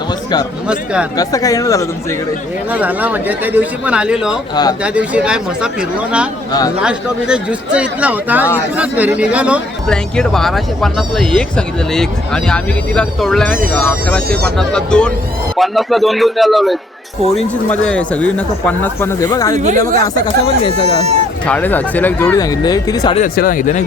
नमस्कार. नमस्कार. कसं काय येणं झालं तुमच्या इकडे? येणं झाला म्हणजे त्या दिवशी पण आलेलो हा. पण त्या दिवशी काय मसा फिरलो ना. हा. लास्ट स्टॉप इथे ज्यूसचा इथला होता. इथूनच घरी निघालो. ब्लँकेट बाराशे पन्नासला एक सांगितलेलं एक. आणि आम्ही कितीला तोडलाय माहिती का? अकराशे पन्नासला दोन. पन्नासला दोन दोन द्यायला लावले फोर मजा आहे. सगळी नका पन्नास पन्नास. आहे बघ आणि दिल्या बघा असा कसा पण घ्यायचा का? साडेसातशेला एक जोडी सांगितले. किती साडेसातशेला सांगितले ना एक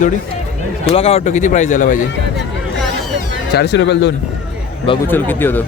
जोडी? तुला काय वाटतं किती प्राईस द्यायला पाहिजे? चारशे रुपयाला दोन. बघू चल किती होतो.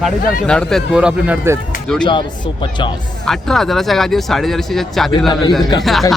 नडतायत पोर आपली नडतायत जोडी. चार सौ पचास अठरा हजाराच्या गादीवर साडेचारशेच्या चादरीला मिळतात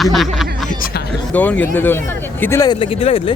दोन घेतले दोन. कितीला घेतले कितीला घेतले?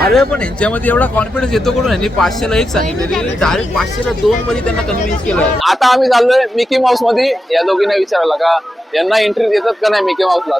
अरे पण यांच्यामध्ये एवढा कॉन्फिडन्स येतो कडून यांनी पाचशेला एक सांगितलेली. डायरेक्ट पाचशेला दोन मध्ये त्यांना कन्व्हिन्स केलं आता आम्ही चाललोय मिकी माऊसमध्ये या दोघींना विचारायला का? यांना एंट्री देतात का नाही मिकी माऊसला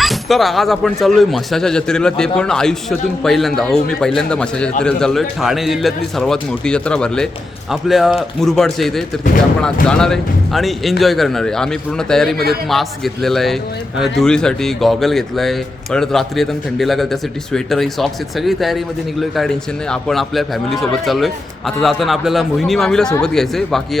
तर आज आपण चाललोय मशाच्या जत्रेला. ते पण आयुष्यातून पहिल्यांदा. हो मी पहिल्यांदा मशाच्या जत्रेला चाललोय. ठाणे जिल्ह्यातली सर्वात मोठी जत्रा भरले. आपल्या मुरबाडच्या इथे. तर तिथे आपण आज जाणार आहे आणि एन्जॉय करणार आहे. आम्ही पूर्ण तयारीमध्ये मास्क घेतलेला आहे. धुळीसाठी गॉगल घेतला आहे परत रात्री येताना थंडी लागेल त्यासाठी स्वेटर आहे सॉक्स आहेत. सगळी तयारीमध्ये निघलोय. काय टेन्शन नाही. आपण आपल्या फॅमिलीसोबत चाललोय. आता जाताना आपल्याला मोहिनी मामीला सोबत घ्यायचं आहे बाकी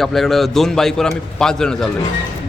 आपल्याकडं दोन बाईकवर आम्ही पाच जण चाललोय.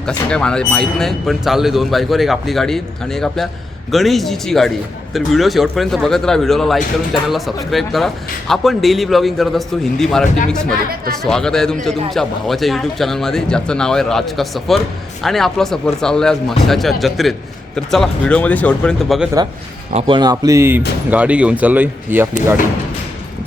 कसं काय मला माहीत नाही पण चाललोय दोन बाईकवर एक आपली गाडी आणि एक आपल्या गणेशजीची गाडी. आहे तर व्हिडिओ शेवटपर्यंत बघत राहा व्हिडिओला लाईक करून चॅनलला सबस्क्राईब करा. आपण डेली ब्लॉगिंग करत असतो हिंदी मराठी मिक्समध्ये तर स्वागत आहे तुमचं तुमच्या भावाच्या यूट्यूब चॅनलमध्ये ज्याचं नाव आहे राज का सफर आणि आपला सफर चालला आहे आज म्हशाच्या जत्रेत. तर चला व्हिडिओमध्ये शेवटपर्यंत बघत राहा. आपण आपली गाडी घेऊन चाललोय ही आपली गाडी.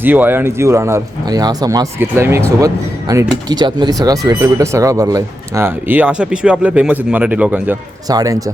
जीव आहे आणि जीव राहणार. आणि हा असा मास्क घेतला आहे मी एक सोबत. आणि डिक्कीच्या आतमध्ये सगळा स्वेटर बिटर सगळा भरला आहे हां ही अशा पिशवी आपल्या फेमस आहेत मराठी लोकांच्या. साड्यांच्या.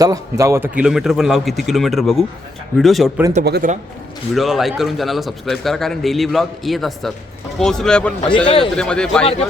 चला जाऊ आता. किलोमीटर पण लावू. किती किलोमीटर बघू. व्हिडिओ शेवटपर्यंत बघत राहा. व्हिडिओला लाईक करून चॅनलला सबस्क्राईब करा कारण डेली ब्लॉग येत असतात. पोहोचलोय आपण म्हशाच्या जत्रेमध्ये बाईकवर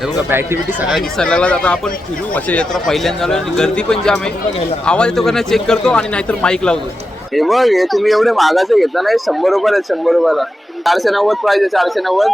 हे बघा. ॲक्टिव्हिटी सगळ्या दिसायला लागला. आता आपण फिरू. म्हशा जत्रा पहिल्यांदा गर्दी पण जाम आहे. आवाज येतो का चेक करतो आणि नाहीतर माईक लावतो. हे बघ हे तुम्ही एवढे महागाचे घेतला नाही. शंभर रुपयाला शंभर रुपयाला. चारशे नव्वद प्राइस आहे चारशे नव्वद.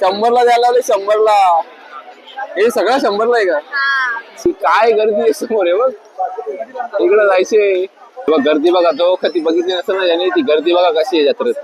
शंभरला द्यायला लावले शंभरला. हे सगळं शंभरला आहे का? काय गर्दी आहे समोर आहे बघ. इकडं जायचे. गर्दी बघा तो कधी बघितली नसेल ना याने ती गर्दी बघा कशी आहे जत्रेत.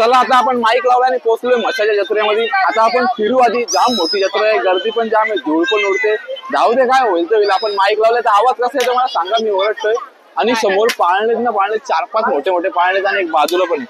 चला आता आपण माईक लावला आणि पोहोचलोय मशाच्या जत्रेमध्ये. आता आपण फिरू आधी. जाम मोठी जत्रा आहे गर्दी पण जाम आहे धूळ पण उडते. जाऊ दे काय होईल तर होईल. आपण माईक लावलं तर आवाज कसा येतो मला सांगा मी ओरडतोय. आणि समोर पाळणेत ना पाळणे चार पाच मोठे मोठे पाळणेत आणि एक बाजूला पण.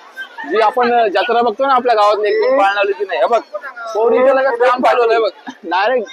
जी आपण जत्रा बघतो ना आपल्या गावातली एक दोन पाळणा लावली ती नाही. हे बघ पोरीचं लगेच काम बघ. डायरेक्ट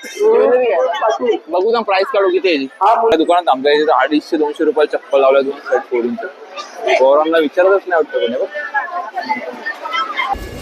बघू ना प्राइस काढू किती आहे. दुकानात आमच्या इथे अडीचशे दोनशे रुपये चप्पल लावल्या दोन सेट पोरींच्या पोरांना विचारतच नाही वाटतं कोणी बघ.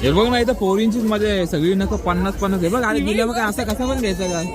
हे बघ ना इथं फोर इंचीच मजा आहे. सगळी नका पन्नास पन्नास. आहे बघ आणि दिल्या बघा असं कसा पण घ्यायचा काय?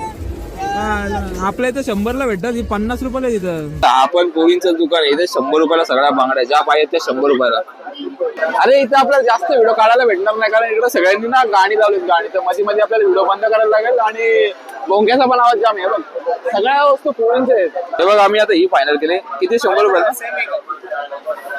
हा, आपल्या इथं शंभरला भेटतात ही पन्नास रुपयाला तिथं आपण पोरींचं दुकान आहे इथे शंभर रुपयाला सगळ्या बांगड्या ज्या पाहिजेत त्या शंभर रुपयाला. अरे इथे आपल्याला जास्त व्हिडिओ काढायला भेटणार नाही कारण इकडे सगळ्यांनी ना गाणी लावलीत गाणी. तर मध्ये मध्ये आपल्याला व्हिडिओ बंद करायला लागेल आणि बोंग्याचा पण आवाज जाम आहे. बघ सगळ्या वस्तू पोरींच्या आहेत. हे बघ आम्ही आता ही फायनल केली. किती? शंभर रुपयाला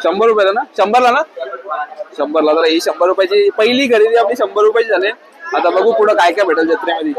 शंभर रुपयाला ना? शंभरला ना? शंभरला. तर ही शंभर रुपयाची पहिली खरेदी आपली शंभर रुपयाची झाली. आता बघू पुढे काय काय भेटेल जत्रेमध्ये.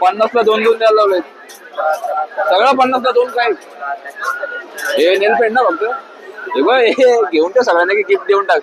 पन्नासला दोन दोन द्यायला लावले सगळं पन्नासला दोन काय? हे नेल पेंट ना फक्त? हे बघ हे घेऊन ठेव सगळ्यांना की गिफ्ट देऊन टाक.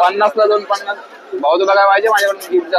पन्नासला दोन पन्नास. भाऊ तुला काय पाहिजे माझ्याकडून गिफ्टचा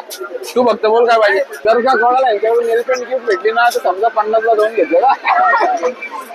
तू फक्त बोल काय पाहिजे. तर का कोणाला यांच्याकडून एलिफंट गिफ्ट भेटली ना तर समजा पन्नासला दोन घेतले का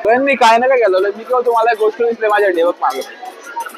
पण मी काय ना काय गेलो मी किंवा तुम्हाला एक गोष्ट दिसले माझ्या डेवक मागे.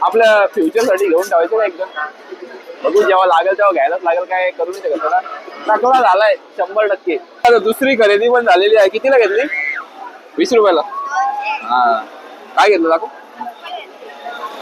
आपल्या फ्युचरसाठी घेऊन ठेवायचं का एकदम? बघू जेव्हा लागेल तेव्हा घ्यायलाच लागेल काय करू नाही शकत ना. टाकला झालाय शंभर टक्के. आता दुसरी खरेदी पण झालेली आहे. कितीला घेतली? वीस रुपयाला. हा. काय घेतलं दाखव.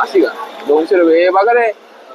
अशी का? दोनशे रुपये. हे बघा रे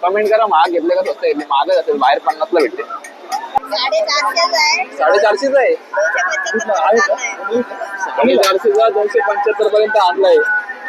कमेंट करा महाग घेतले का स्वस्त घेतले महागच असेल बाहेर पन्नासला भेटते. साडेचारशेच आहे. साडेचारशेचा दोनशे पंच्याहत्तर पर्यंत आणलाय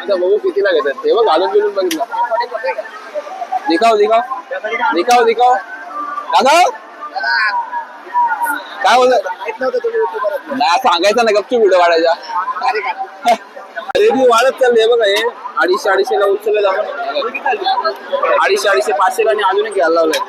आता बघू कितीला घेतात. हे बघ घालून बिलून बघितलं. दिखाव दिखाव दिखाव दिखाव दादा? काय नाही सांगायचं ना गपचूप व्हिडिओ काढायचा. खरेदी वाढत चालली बघा हे. अडीचशे अडीचशेला उचलले आपण अडीचशे अडीचशे पाचशे आणि अजून एक घ्यायला लावलंय.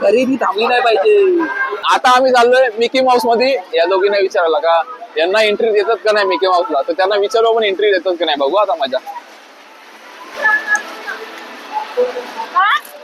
खरेदी थांबली नाही पाहिजे. आता आम्ही चाललोय मिकी माऊसमध्ये या दोघींना विचारायला का यांना एंट्री देतात का नाही मिकी माऊसला तर त्यांना विचारू पण एंट्री देतात का नाही? बघू आता मजा.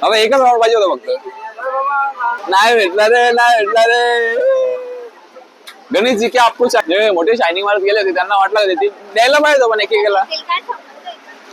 आता एकच राऊंड पाहिजे होता फक्त. नाही भेटला रे नाही भेटला रे. गणेश जी के आपण मोठे शायनिंग मारत गेले होते त्यांना वाटलं ते द्यायला पाहिजे पण एकेकाला.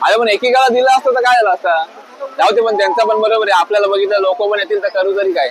अरे पण एकेकाला दिला असतं तर काय झालं असतं? जाऊ ते पण त्यांचा पण बरोबर आहे. आपल्याला बघितलं लोक पण येतील तर करू तरी काय?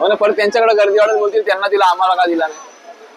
हो ना परत त्यांच्याकडे गर्दी वाढत बोलतील त्यांना दिला आम्हाला का दिला नाही?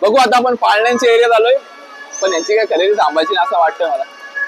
बघू आता आपण पाळण्यांच्या एरियात आलोय पण यांची काय खरेदी थांबायची नाही असं वाटतंय मला.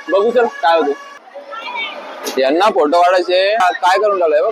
बघू सर काय होतं यांना फोटो काढायचे काय करून ठेवलंय बघ?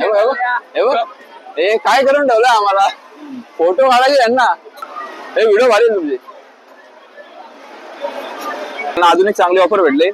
हे बघ हे बघ हे काय करून ठेवलं आम्हाला? फोटो काढायचे यांना. हे व्हिडिओ भारी तुमचे. अजून एक चांगली ऑफर भेटले.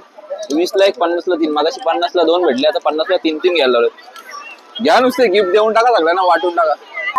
वीस ला एक पन्नास ला तीन. मागाशी पन्नास ला दोन भेटले आता पन्नास ला तीन तीन घ्यायला लावले घ्या नुसते गिफ्ट देऊन टाका सगळ्यांना वाटून टाका.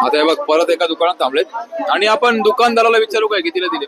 आता हे बघ परत एका दुकानात थांबलेत. आणि आपण दुकानदाराला विचारू काय कितीला दिले?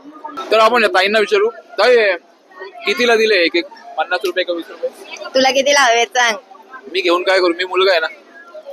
तर आपण या ताईंना विचारू. ताई कितीला दिले? एक एक पन्नास रुपये का वीस रुपये? तुला किती लावे सांग. मी घेऊन काय करू? मी मुलगा आहे ना.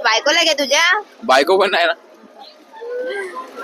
बायकोला घे तुझ्या. बायको पण नाही ना.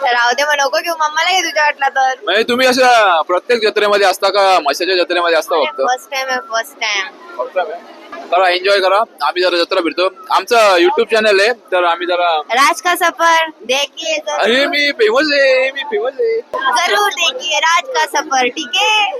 राहू दे मग नको घेऊ. मम्माला घे तुझ्या वाटला तर. म्हणजे तुम्ही अशा प्रत्येक जत्रेमध्ये असता का? म्हशाच्या जत्रेमध्ये असता फक्त? फर्स्ट टाइम आहे फर्स्ट टाइम चला एन्जॉय करा आम्ही जरा जत्रा फिरतो. आमचं युट्यूब चॅनल आहे तर आम्ही जरा राज का सफर? देखिए जरूर. अरे मी फेमस आहे मी फेमस आहे. जरूर देखिए राज का सफर ठीक है?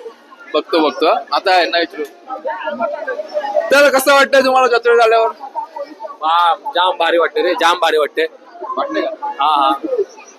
बघतो बघतो. आता यांना विचारू तर कसं वाटतंय तुम्हाला जत्रा झाल्यावर? हा जाम भारी वाटते रे जाम भारी वाटते वाटतंय का? हा हा.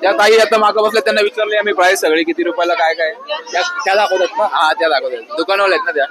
त्या ताई आता मागं बसल्या त्यांना विचारले आम्ही प्राइस सगळे किती रुपयाला काय काय? त्या त्या दाखवतात ना. हा त्या दाखवतात. दुकानवाले आहेत ना त्या.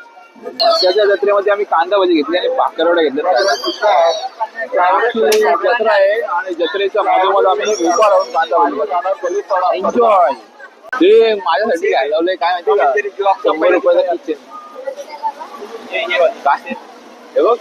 त्याच्या जत्रेमध्ये आम्ही कांदा भाजी घेतली आणि भाकरवड्या घेतल्या. आमची जत्रा आहे आणि जत्रेच्या मधोमध आम्ही उभा राहून कांदा भाजी एन्जॉय ते माझ्यासाठी घ्यायला लावलंय काय माहिती का? शंभर रुपयाचं किचन काय हे बघ.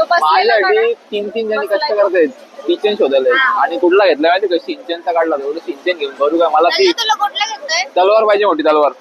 माझ्यासाठी तीन तीन जणी कष्ट करतायत. किचन शोधायला. आणि कुठला घेतला माहिती का? सिंचनचा काढला तेवढं सिंचन घेऊन? करू का मला ती तलवार पाहिजे मोठी तलवार.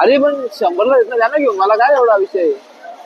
अरे पण शंभरला येत ना घेऊन. मला काय एवढा विषय?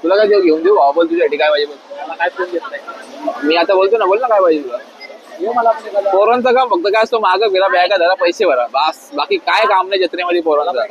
तुला काय देऊ घेऊन देऊ? भाऊ बोल तुझ्यासाठी काय पाहिजे. मला काय फोन देत नाही मी आता बोलतो ना बोल ना काय पाहिजे तुला. पोरांचं काम फक्त काय असतो? मागं फिरा बॅगा धरा पैसे भरा. बस. बाकी काय काम नाही जत्रेमध्ये पोरांचं.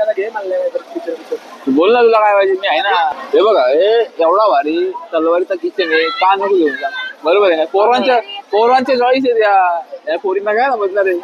तू बोल ना तुला काय पाहिजे. मी आहे ना. हे बघा हे एवढा भारी तलवारीचा किचन आहे. का नको घेऊन जा? बरोबर आहे. ना पोरांच्या पोरांच्या चॉईस आहेत या या पोरींना काय समजणार आहे?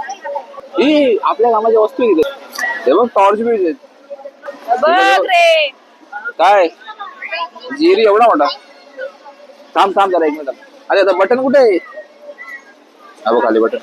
ही आपल्या कामाच्या वस्तू आहे इथे. हे बघ टॉर्च बीज आहेत. काय? जिरी एवढा मोठा. थांब थांब जरा एक मिनिट. अरे आता बटन कुठे आहे? हा बघ खाली बटन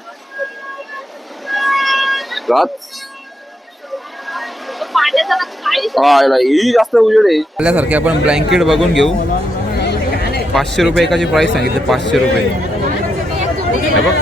हा ही जास्त उजेड आहे. आपल्यासारखे आपण ब्लँकेट बघून घेऊ. पाचशे रुपये एकाची प्राइस सांगितली पाचशे रुपये. हे बघ.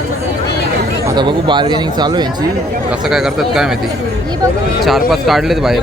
आता बघू बार्गेनिंग चालू आहे यांची. कसं काय करतात काय माहिती. चार पाच काढलेत बाहेर.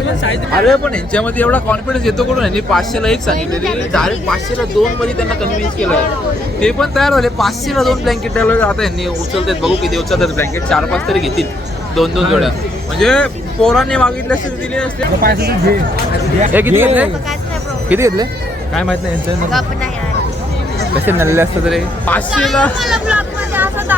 अरे पण यांच्यामध्ये एवढा कॉन्फिडन्स येतो कुठून? यांनी पाचशेला एक सांगितले डायरेक्ट पाचशेला दोन मध्ये त्यांना कन्व्हिन्स केलं ते पण तयार झाले. पाचशेला दोन ब्लँकेट ठेवले आता यांनी उचलतात. बघू किती उचलतात ब्लँकेट चार पाच तरी घेतील. दोन दोन जोड्या. म्हणजे पोरांनी मागितले असते दिले असते हे किती घेतले? किती घेतले? काय माहीत नाही कसे नल्ले असतात रे? पाचशेला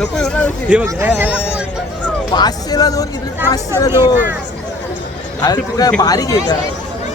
नको हे बघ. पाचशेला दोन घेतले पाचशेला दोन. अरे तू काय बारीक आहे का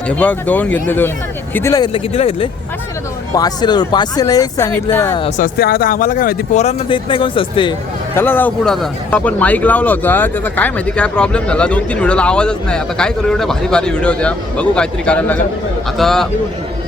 हे बघ दोन घेतले दोन. कितीला घेतले कितीला घेतले? पाचशेला दोन. पाचशेला एक सांगितलं. सस्ते आता आम्हाला काय माहिती? पोरांना देत नाही कोण सस्ते. चला जाऊ पुढं आता. आपण माईक लावला होता त्याचा काय माहिती काय प्रॉब्लेम झाला. दोन तीन व्हिडिओला आवाजच नाही. आता काय करू एवढ्या भारी भारी व्हिडिओ होत्या. बघू काहीतरी करायला लागेल. आता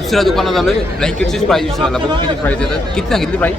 दुसऱ्या दुकानात आलोय. ब्लँकेटचीच प्राईज विचारायला बघू किती प्राईस येतात. किती सांगितली प्राईज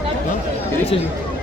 किती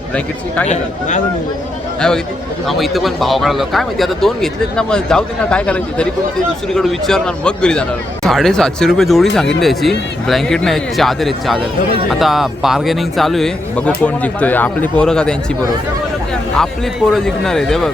ब्लँकेटची. काय नाही बघितली हा मग इथं पण भाव काढायला काय माहिती? आता दोन घेतलेत ना मग जाऊ दे ना काय करायचे? तरी पण ते दुसरीकडे विचारणार मग घरी जाणार. साडेसातशे रुपये जोडी सांगितली याची. ब्लँकेट नाही चादर आहेत चादर. आता बार्गेनिंग चालू आहे. बघू कोण जिंकतोय. आपली पोरं का त्यांची पोरं? आपली पोरं जिंकणार आहे ते बघ.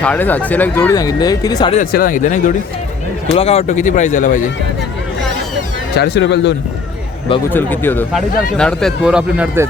साडेसातशेला एक जोडी सांगितली किती साडेसातशेला सांगितली ना एक जोडी? तुला काय वाटतं किती प्राईस द्यायला पाहिजे? चारशे रुपयाला दोन. बघू चल किती होतं. नडतायत पोरं आपली नडतायत.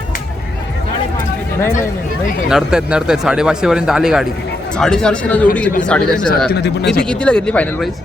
नडतायत नडतायत. साडेपाचशे पर्यंत आली गाडी. साडेचारशेला जोडी घेतली साडेचारशे किती कितीला घेतली फायनल प्राइस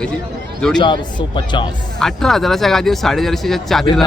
याची? जोडी? चार सौ पचास अठरा हजाराच्या गादीवर साडेचारशेच्या चादरीला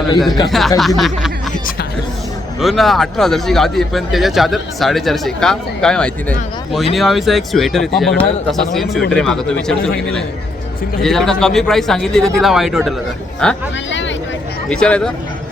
हो ना अठरा हजारची गादी आहे पण त्याच्या चादर साडेचारशे. का? काय माहिती नाही. मोहिनी मावीचा एक स्वेटर आहे तिच्याकडे. तसा सेम स्वेटर आहे मागं तो विचारतो. की नाही म्हणजे जर का कमी प्राइस सांगितली तर तिला वाईट वाटेल आता. हा. विचारायचं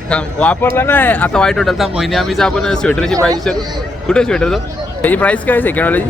थांब वापरला नाही आता वाईट वाटेल. थांब मोहिनी आम्हीच आपण स्वेटरची प्राइस विचारू. कुठे स्वेटर तो? त्याची प्राइस काय सेकंड वाल्याची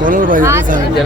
कोणाला पाहिजे ते सांग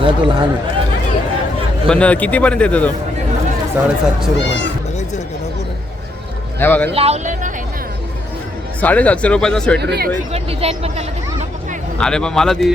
नाही तो लहान आहे. पण कितीपर्यंत येतो तो? साडेसातशे रुपये. बघायचं आहे का? नको रे? नाही बघा लावलेलं आहे ना. साडेसातशे रुपयाचा स्वेटर येतोय त्याची पण डिझाईन पण त्याला ते पुन्हा पकडलं. अरे पण मला ती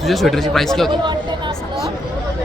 तुझ्या स्वेटरची प्राइस काय होती?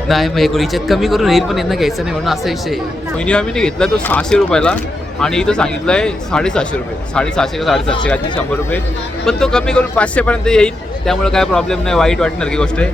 नाही मग एक याच्यात कमी करून येईल पण यांना घ्यायचं नाही म्हणून असा विषय आहे. महिनी आम्ही घेतला तो सहाशे रुपयाला. आणि इथं सांगितलंय साडेसहाशे रुपये. साडेसहाशे का साडेसातशे का शंभर रुपये. पण तो कमी करून पाचशे पर्यंत येईल. त्यामुळे काय प्रॉब्लेम नाही वाईट वाटणार की गोष्ट आहे.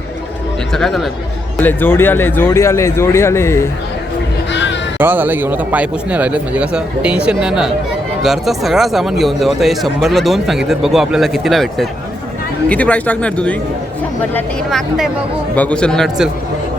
यांचं काय झालं आले जोडी आले जोडी आले जोडी आले. सगळा झाला घेऊन. आता पाय पुसणे राहिलेत. म्हणजे कसं टेन्शन नाही ना. घरचा सगळा सामान घेऊन जाऊ. आता हे शंभरला दोन सांगितलेत. बघू आपल्याला कितीला भेटतात किती प्राईस टाकणार तू तुम्ही शंभरला तीन मागताय बघू. बघू चल नट चल.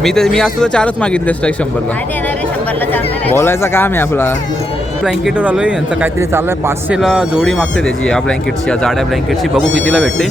मी तर मी असतो तर चारच मागितले स्ट्राईक शंभरला. काय देणार आहे शंभरला आहे. बोलायचा काम आहे आपला. ब्लँकेटवर आलोय यांचं काहीतरी चाललंय. पाचशेला जोडी मागते त्याची या ब्लँकेटची या जाड्या ब्लँकेटची बघू कितीला भेटते.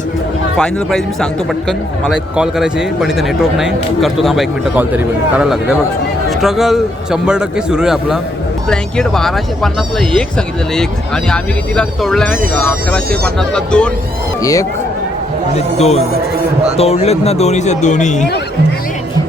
फायनल प्राईस मी सांगतो पटकन. मला एक कॉल करायची आहे पण इथं नेटवर्क नाही. करतो थांबा एक मिनटं कॉल तरी पण. करायला लागलं हे बघ. स्ट्रगल शंभर टक्के सुरू आहे आपला. ब्लँकेट बाराशे पन्नासला एक सांगितलेलं एक. आणि आम्ही कितीला तोडलाय माहिती आहे का? अकराशे पन्नासला दोन. एक आणि दोन. तोडलेत ना दोन्हीचे दोन्ही.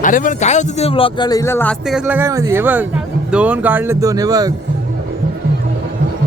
अरे पण काय होतं ते ब्लॉक काढलं? हिला लाजते कसला काय माहिती? हे बघ. दोन काढलेत दोन हे बघ.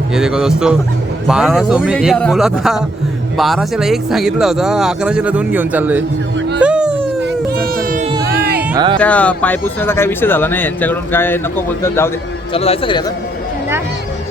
हे देखो दोस्तो बाराशे मी एक बोला था बाराशेला एक सांगितलं होतं. अकराशेला दोन घेऊन चाललोय. हा, त्या पाय पुसण्याचा काही विषय झाला नाही. यांच्याकडून काय नको बोलतात जाऊ दे. चला जायचं घरी आता.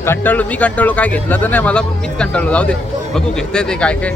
कंटाळलो मी कंटाळलो काय घेतलं तर नाही मला पण मीच कंटाळलो. जाऊ दे. बघू घेते ते काय काय.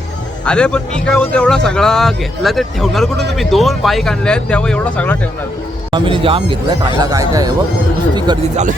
अरे पण मी काय बोलतो एवढा सगळा घेतला ते ठेवणार कुठे तुम्ही? दोन बाईक आणल्या आहेत तेव्हा एवढा सगळा ठेवणार. आम्ही जाम घेतलाय खायला काय काय बघ. नुसती गर्दी चालू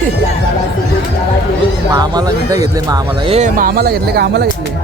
मामाला मिठाई घेतले मामाला. ए मामाला घेतले का? आम्हाला घेतले.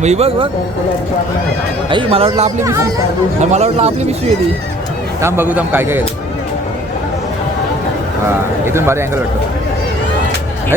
मी बघ बघ. आई मला वाटलं आपली पिशवी मला वाटलं आपली पिशवी आहे ती. थांब बघू थांब काय काय घेतो हा इथून भारी अँगल वाटतो.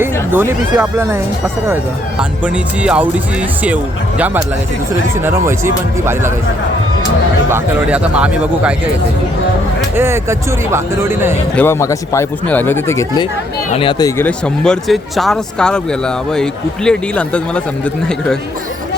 दोन्ही पिशवी आपल्या नाही. कसं करायचं? लहानपणीची आवडीची शेव. जाम भारी लागायची. दुसऱ्या दिवशी नरम व्हायची पण ती भारी लागायची. आणि भाकरवडी. आता मग आम्ही बघू काय काय घेते ए कचोरी भाकरवडी नाही. हे बघ मगाशी पाय पुसणे राहिले होते ते घेतले. आणि आता हे गेले शंभरचे चार स्कार्फ गेला बघ हे कुठले डील आणतात मला समजत नाही इकडं.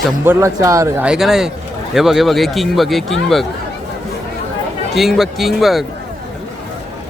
शंभरला चार. आहे का नाही? हे बघ हे बघ हे किंग बघ हे किंग बघ. किंग बघ किंग बघ.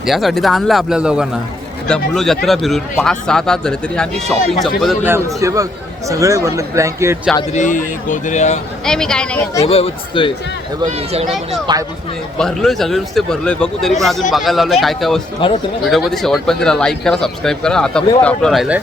यासाठी तर आणलं आपल्याला दोघांना. दमलो जत्रा फिरून पाच सात आठ झाले तरी आम्ही शॉपिंग संपतच नाही बघ सगळे भरले ब्लँकेट चादरी गोदऱ्या. नाही मी काय नाही हे बघ दिसतोय हे बघ याच्याकडे पण पाय पुसणे. भरलोय सगळे नुसते भरलोय. बघू तरी पण अजून बघायला लावलंय काय काय वस्तू. व्हिडिओमध्ये शेवटपर्यंत लाईक करा सबस्क्राईब करा. आता फक्त आपलं राहिलंय.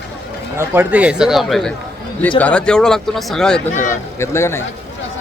पडते घ्यायचं काम राहिलंय म्हणजे घरात जेवढं लागतो ना सगळा घेतलं सगळं. घेतलं का नाही?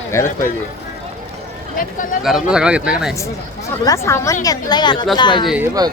घ्यायलाच पाहिजे. घरातलं सगळं घेतलं का नाही? सगळं सामान घेतलंय घेतलाच. पाहिजे. हे बघ.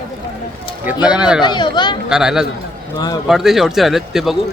घेतला का नाही सगळा. काय राहिला अजून? पडदे शेवटचे राहिलेत ते बघू.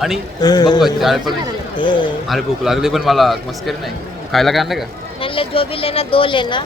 आणि बघू. अरे पण. अरे भूक लागली पण मला मस्करी नाही. खायला काय आणलं का? जो भी लेना दो लेना.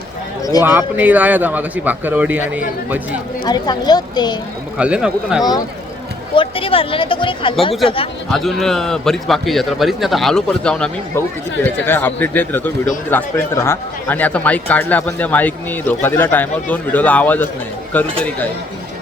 हो आपण आया था मागाशी भाकरवडी आणि भजी. अरे चांगले होते. मग खाल्ले ना कुठं नाही? पोट तरी भरलं नाही तर कोणी खाल्लं बघू चल. अजून बरीच बाकी आहे जत्रा बरीच नाही आता आलो परत जाऊन आम्ही. बघू किती फिरायचं काय अपडेट देत राहतो. व्हिडिओमध्ये लास्टपर्यंत राहा. आणि आता माईक काढला आपण त्या माईकनी धोका दिला टायमावर दोन व्हिडिओला आवाजच नाही. करू तरी काय?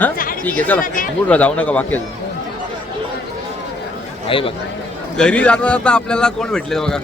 हां? ठीक आहे चला. मूड जाऊ नका बाकी अजून. आहे बघा. घरी जाता जाता आपल्याला कोण भेटले बघा?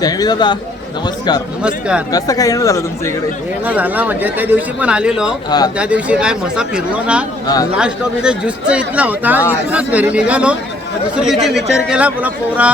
सॅमी दादा नमस्कार. नमस्कार. कसं काय येणं झालं तुमच्या इकडे? येणं झाला म्हणजे त्या दिवशी पण आलेलो. हा. पण त्या दिवशी काय मसा फिरलो ना. हा. लास्ट स्टॉप इथे ज्यूसचा इथला होता. इथूनच घरी निघालो. दुसऱ्या दिवशी विचार केला बोला पोरा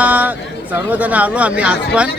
सर्वजण आलो आम्ही आज पण.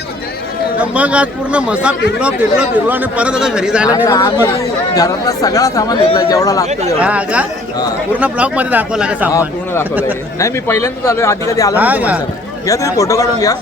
तर मग आज पूर्ण मसा फिरलो फिरलो फिरलो आणि परत आता घरी जायला निघालो. आम्ही घरातला सगळा सामान घेतला जेवढा लागतो हा तेवढा का. पूर्ण ब्लॉगमध्ये दाखवला का हा सामान पूर्ण दाखवलंय. नाही मी पहिल्यांदाच आलोय आधी कधी आलो हा का? माझ्याला. घ्या तुम्ही फोटो काढून घ्या.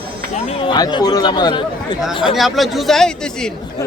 आज पोरं जमा झाले. हा, आणि आपला ज्यूस आहे इथे सीन हे.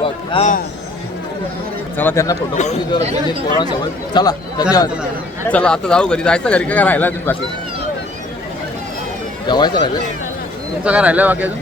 चला त्यांना फोटो काढून घेतो जरा म्हणजे पोरांसोबत. चला धन्यवाद. चला आता जाऊ घरी. जायचं घरी काय राहिला तुम्ही बाकी? जेवायचं राहिलं. तुमचं काय राहिलं बाकी अजून?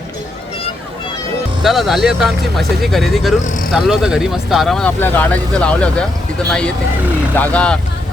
चला झाली आता आमची मशाची खरेदी करून चाललो होतं घरी मस्त आरामात आपल्या गाड्या जिथं लावल्या होत्या तिथं नाही येत की जागा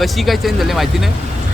कशी काय चेंज झाली माहिती नाही.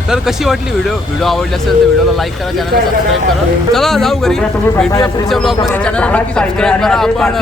तर कशी वाटली व्हिडिओ व्हिडिओ आवडली असेल तर व्हिडिओला लाईक करा चॅनलला सबस्क्राईब करा. चला जाऊ घरी. भेटूया पुढच्या ब्लॉगमध्ये चॅनलला नक्की सबस्क्राईब करा. आपण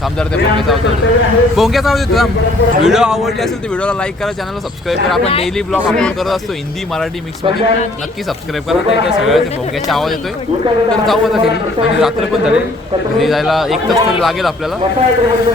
थांब जरा ते भोंग्याचा आवाज येतोय. भोंग्याचा आवाज येतो थांब. व्हिडिओ आवडली असेल तर व्हिडिओला लाईक करा चॅनलला सबस्क्राईब करा. आपण डेली ब्लॉग अपलोड करत असतो हिंदी मराठी मिक्समध्ये नक्की सबस्क्राईब करा. नाही तर सगळ्याचे भोंग्याचा आवाज येतोय. तर जाऊ आता घरी. आणि रात्र पण झाले. घरी जायला एक तास तरी लागेल आपल्याला.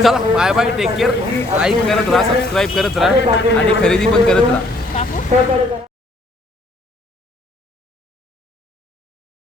चला bye bye take care like करत राहा सबस्क्राईब करत राहा. आणि खरेदी पण करत राहा.